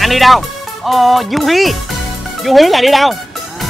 anh đi đâu? Ờ du hí. Du hí là đi đâu?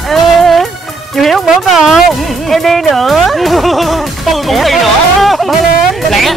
Ê, du hí không muốn không em đi nữa. Tôi cũng đi nữa. Lẹ.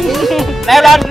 Leo lên.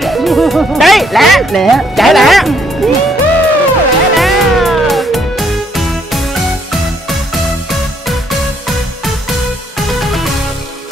Đi lẹ. Lẹ. Chạy lẹ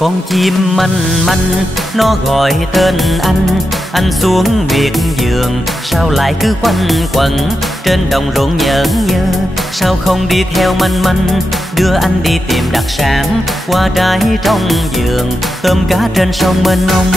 con chim manh manh, nó gọi tên anh. Anh xuống miệt giường sao lại cứ quanh quẩn? Trên đồng ruộng nhởn nhơ sao không đi theo manh manh? Đưa anh đi tìm đặc sản qua trái trong vườn, tôm cá trên sông mênh mông.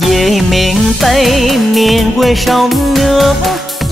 Về miền tây, miền quê sông nước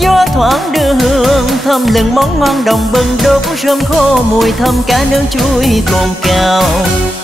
gió thoảng đưa hương thơm lừng món ngon đồng bừng, đốt rơm khô mùi thơm cá nướng chuối cồn cào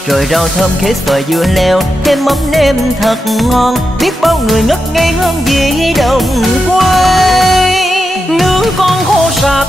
rồi rau thơm khế xoài dưa leo, thêm mắm nêm thật ngon. Biết bao người ngất ngây hương vị đồng quê. Nướng con khô sạc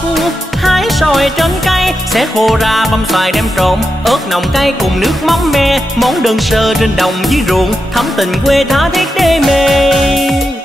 hái sòi trên cây. Sẽ khô ra băm xoài đem trộn, ớt nồng cay cùng nước mắm me món đơn sơ trên đồng dưới ruộng, thắm tình quê tha thiết đê mê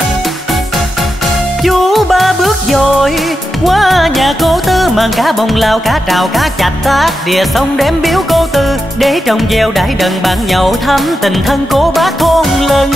chú ba bước dội qua nhà cô tư mần cá bông lao, cá trào, cá chạch tác đìa sông đem biếu cô tư, để trồng gieo đãi đần bạn nhậu thắm tình thân cô bác thôn lân.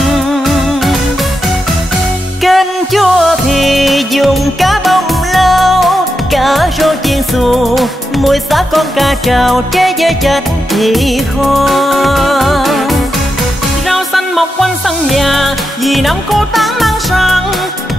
Canh chua thì dùng cá bông lao cá rô chiên xù, mùi xá con cá trào, trái với chạch thì kho xanh mọc quanh sân nhà. Vì năm cô tám nắng sang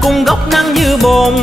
cùng gốc nắng như bồn.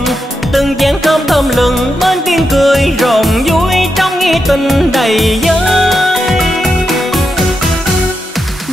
Từng chén cơm thơm lừng, bên tiếng cười rộn vui trong nghi tình đầy giới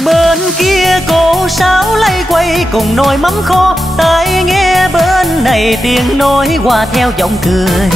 bên kia cô sáo lay quay cùng nồi mắm kho. Tai nghe bên này tiếng nói qua theo giọng cười.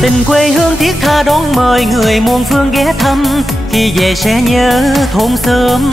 Tình quê hương thiết tha đón mời người muôn phương ghé thăm. Khi về sẽ nhớ thôn sớm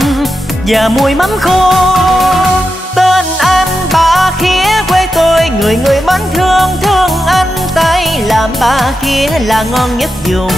và mùi mắm khô. Tên anh bà khía quê tôi, người người mến thương thương anh tay. Làm bà kia là ngon nhất vùng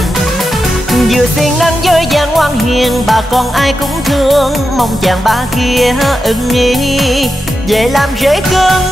vừa xiên năng với gian ngoan hiền, bà con ai cũng thương. Mong chàng bà kia ưng nghi về làm rễ cưng.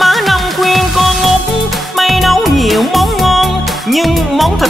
Má năm khuyên con út mày nấu nhiều món ngon, nhưng món thịt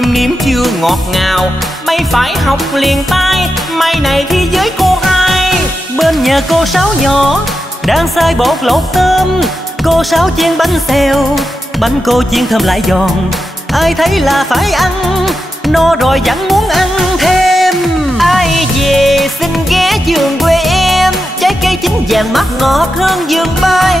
kho tàu niềm chưa ngọt ngào. Mày phải học liền tay mày này thi với cô hai. Bên nhà cô sáu nhỏ, đang sai bột lột tôm. Cô sáu chiên bánh xèo, bánh cô chiên thơm lại giòn. Ai thấy là phải ăn, no rồi vẫn muốn ăn thêm. Ai về xin ghé giường quê em, trái cây chín vàng mắt ngọt hơn vườn bay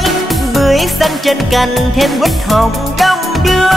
bưởi xanh trên cành, thêm quýt hồng đông đưa.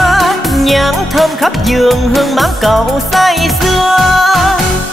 Nhãn thơm khắp giường hương mắm cậu say xưa.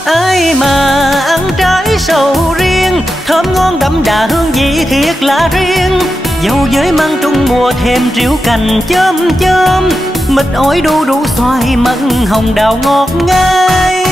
Ai mà ăn trái sầu riêng, thơm ngon đậm đà hương vị thiệt là riêng. Dâu giới măng trung mùa, thêm rượu cành chôm chôm. Mít ổi đu đủ xoài, mận hồng đào ngọt ngay.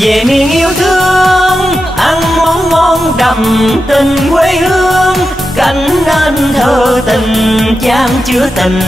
Về miền yêu thương, ăn món ngon đậm tình quê hương cánh anh thơ tình chan chứa tình.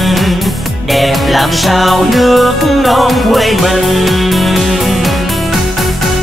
Đẹp làm sao nước non quê mình?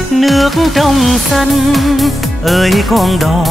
Nước trong xanh, ơi con đò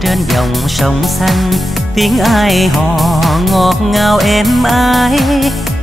trên dòng sông xanh. Tiếng ai hò ngọt ngào êm ái,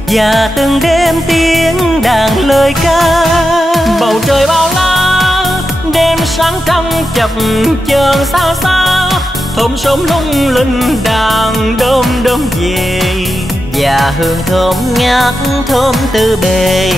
và từng đêm tiếng đàn lời ca. Bầu trời bao la, đêm sáng trăng chập chờn xa xa thơm sớm lung linh đàn đơm đơm về. Và hương thơm ngát thơm từ bề,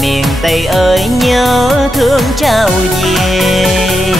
miền tây ơi nhớ thương trao về.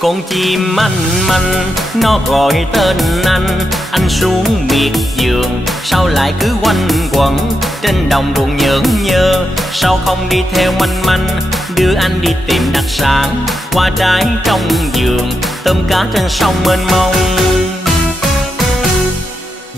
Con chim manh manh nó gọi tên anh. Anh xuống miệt vườn, sao lại cứ quanh quẩn trên đồng ruộng nhởn nhơ? Sao không đi theo manh manh, đưa anh đi tìm đặc sản qua trái trong vườn. Tôm cá trên sông mênh mông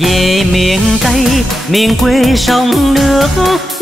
về miền tây, miền quê sông nước,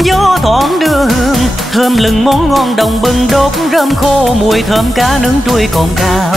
gió thoảng đưa hương thơm lừng món ngon đồng bừng đốt rơm khô, mùi thơm cá nướng trui còn cao.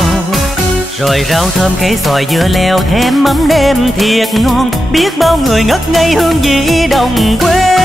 Rồi rau thơm khế xoài dưa leo thêm mắm nêm thiệt ngon. Biết bao người ngất ngây hương vị đồng quê.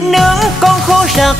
Nướng con khô sặc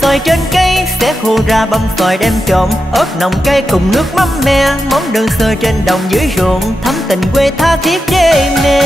xoài trên cây sẽ khô ra băm xoài đem trộn. Ớt nồng cay cùng nước mắm me, món đơn sơ trên đồng dưới ruộng. Thắm tình quê tha thiết đê mê.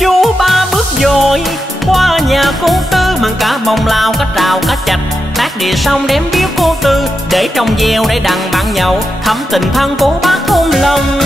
Chú ba bước dội, qua nhà cô tư, mặn cả bồng lao cá trào cá chạch. Tác địa xong đem biếu cô tư, để trong gieo để đằng bạn nhậu. Thắm tình thân cô bác thôn lòng.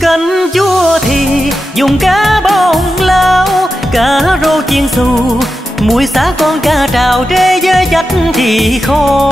Cánh chua thì dùng cá bông lao cá rô chiên xù muối xá con cá trào trê với chạch thì khô.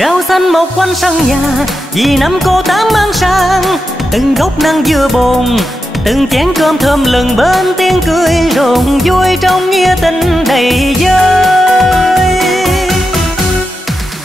Rau xanh mọc quanh sân nhà, vì năm cô tám mang sang, từng gốc năng dưa bồn, từng chén cơm thơm lừng bên tiếng cười rộn vui trong nghĩa tình đầy vơi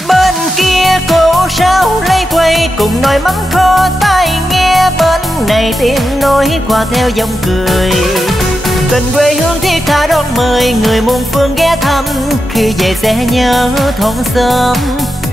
bên kia cô sao lấy quay, cùng nồi mắm kho tai nghe bên này tiếng nói qua theo dòng cười. Tình quê hương thiết tha đón mời người muôn phương ghé thăm. Khi về sẽ nhớ thôn sớm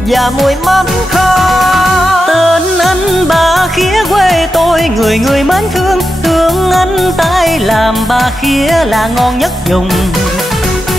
và mùi mắm kho. Tên anh ba khía quê tôi, người người mến thương. Thương anh tay làm ba khía là ngon nhất dùng.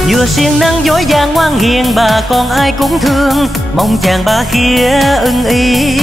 Vừa siêng năng dối gian ngoan hiền, bà con ai cũng thương. Mong chàng ba khía ưng ý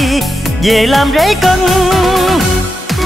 về làm rễ cân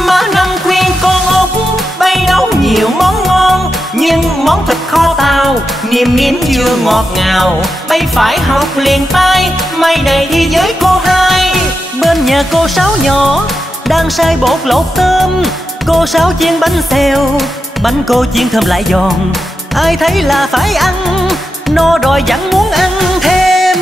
má năm khuyên con út bay nấu nhiều món ngon, nhưng món thịt kho tàu niềm nếm chưa ngọt ngào. Bay phải học liền tay may đầy thế giới cô hai. Bên nhà cô sáu nhỏ đang sai bột lột tôm. Cô sáu chiên bánh xèo, bánh cô chiên thơm lại giòn. Ai thấy là phải ăn, no rồi vẫn muốn ăn thêm.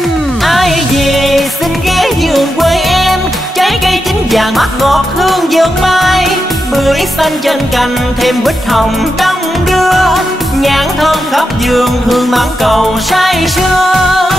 Ai về xin ghé giường quê vàng mắt ngọt hương dương mai. Bưởi xanh trên cành thêm quýt hồng đông đưa. Nhãn thơm khắp vườn hương mãn cầu say sưa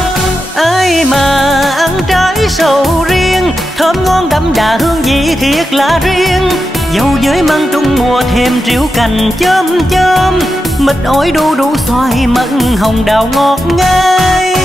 ai mà ăn trái sầu riêng, thơm ngon đậm đà hương vị thiệt là riêng. Dâu dưới măng trung mùa thêm triểu cành chớm chớm mịt ổi đu đủ xoài mận hồng đào ngọt ngây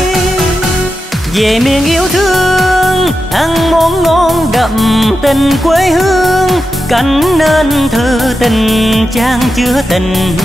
về miền yêu thương ăn món ngon đậm tình quê hương cảnh nên thư tình, trang chứa tình.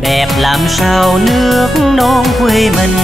Đẹp làm sao nước non quê mình?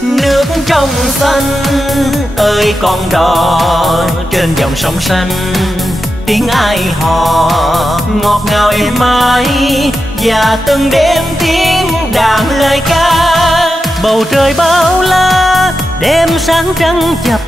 Nước trong xanh, ơi con đò, trên dòng sông xanh. Tiếng ai hò, ngọt ngào êm ái, và từng đêm tiếng đàn lời ca. Bầu trời bao la đêm sáng trăng chập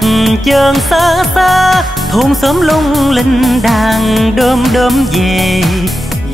chờn xa xa, thôn xóm lung linh đàn đơm đơm về.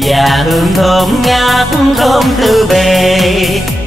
Và hương thơm ngát thơm từ bề,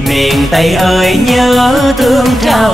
miền tây ơi nhớ thương trao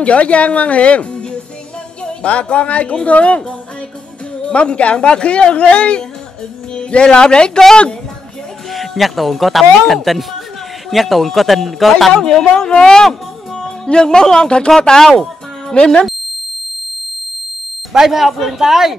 năng giỏi giang ngoan hiền. Bà con ai cũng thương. Mong chàng ba khí ưng ý. Về làm rễ cưng nhắc tuồng có tâm nhất hành tinh. Nhắc tuồng có tình có phải tâm. nhiều món ngon. Nhưng món ngon thịt kho tàu. Nêm nếm bay phải học liền tay.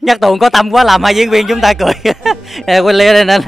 Nhắc tuồng có tâm quá làm hai diễn viên chúng ta cười. Quay lia đây nè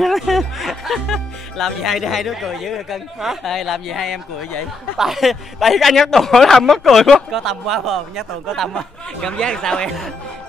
làm gì hai hai đứa cười dữ vậy cưng. Ê, làm gì hai em cười vậy? Tại tại cái nhắc tuồng làm mất cười quá. Có tâm quá không? Nhắc tuồng có tâm quá. Cảm giác sao em?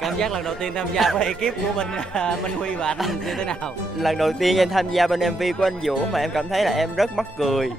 Cảm giác lần đầu tiên tham gia với ekip của minh à, minh huy và anh như thế nào? Lần đầu tiên em tham gia bên mv của anh vũ mà em cảm thấy là em rất mắc cười.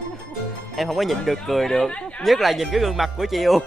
Em không có nhịn được cười được nhất là nhìn cái gương mặt của chị u.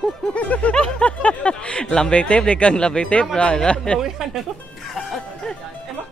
Làm việc tiếp đi cưng làm việc tiếp rồi rồi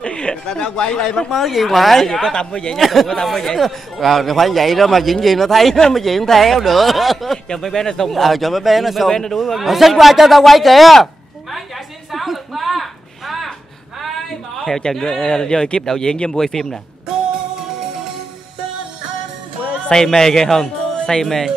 người ta đã quay đây mắc mớ gì Vậy ngoài có tâm với vậy tuồng có tâm với vậy. Rồi phải vậy đó mà diễn viên nó thấy nó mới diễn theo được. Cho mấy bé nó sung ờ cho mấy bé nó mấy bé nó đuối quá Ờ, xích qua cho tao quay kìa. Theo chân ờ, vô ekip đạo diễn với quay phim nè. Say mê ghê không? Say mê.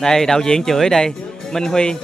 Đây đạo diễn chửi đây. Minh huy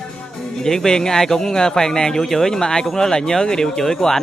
diễn viên ai cũng ờ, phàn nàn vụ chửi nhưng mà ai cũng nói là nhớ cái điệu chửi của ảnh.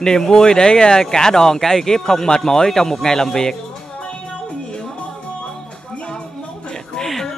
Niềm vui để ờ, cả đoàn cả ekip không mệt mỏi trong một ngày làm việc.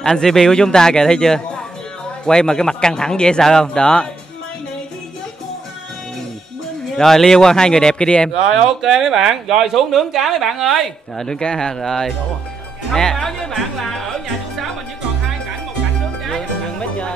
Anh CP của chúng ta kìa thấy chưa? Quay mà cái mặt căng thẳng dễ sợ không? Đó. Rồi lia qua hai người đẹp kia đi em. Rồi ok mấy bạn, rồi xuống nướng cá mấy bạn ơi. rồi đứng cá ha rồi. Nè. với bạn là ở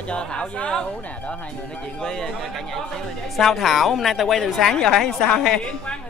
cho, thảo với ú nè đó hai người nói chuyện với ờ, cả, nhà xíu đi sao thảo hôm nay tao quay từ sáng giờ hay sao em?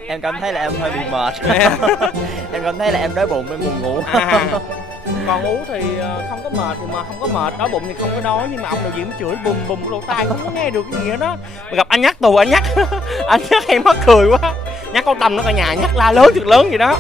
Em cảm thấy là em hơi bị mệt. Em cảm thấy là em đói bụng em buồn ngủ. À, còn ú thì ờ, không có mệt thì mà không có mệt đói bụng thì không có đói nhưng mà ông đạo diễn chửi bùm bùm lỗ tai không có nghe được cái gì hết đó mà gặp anh nhắc tù anh nhắc anh nhắc em mắc cười quá. Nhắc con tâm nó cả nhà nhắc la lớn thiệt lớn gì đó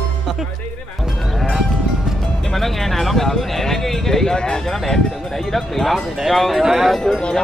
mà nó nghe nè, nó cái chuối để mấy cái cái này lên cho nó đẹp chứ đừng có để dưới đất thì đó. Cho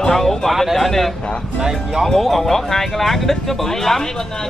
cho uống vào trên trở đi. Con uống còn lót hai cái lá cái đít cái bự lắm.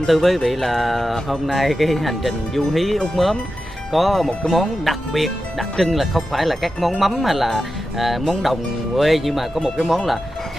Tư với quý vị là hôm nay cái hành trình du hí út mớm có một cái món đặc biệt đặc trưng là không phải là các món mắm hay là à, món đồng quê nhưng mà có một cái món là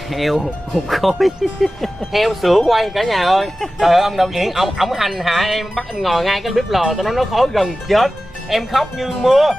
heo hùng khói. Heo sữa quay cả nhà ơi. Trời ơi ông đạo diễn ông ông hành hạ em bắt em ngồi ngay cái bếp lò tao nói nó khói gần chết. Em khóc như mưa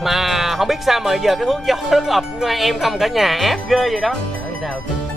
mà không biết sao mà giờ cái hướng gió nó ập ngay em không cả nhà ép ghê vậy đó.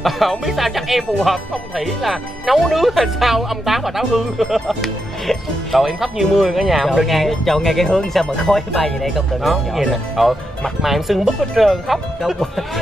Không biết sao chắc em phù hợp phong thủy là nấu nướng hay sao ông táo và táo hương. Rồi em khóc như mưa cả nhà không được ngay chọn ngay cái hướng sao mà khói bay vậy đây không tự đó cái gì nè. Ờ, mặt mà em sưng búp hết trơn khóc. Không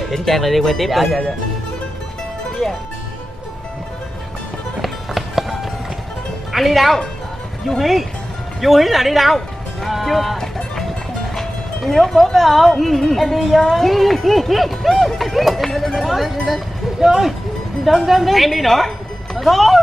chỉnh trang lại đi quay tiếp dạ đi. dạ dạ. Anh đi đâu? Du hí. Du hí là đi đâu? Đi Hiếu bố phải không? Ừ. ừ. Em đi với. Ừ, ừ, Rồi, đừng đừng đi. Em đi nữa. Thôi.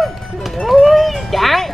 Ui, chạy.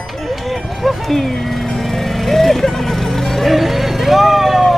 Go!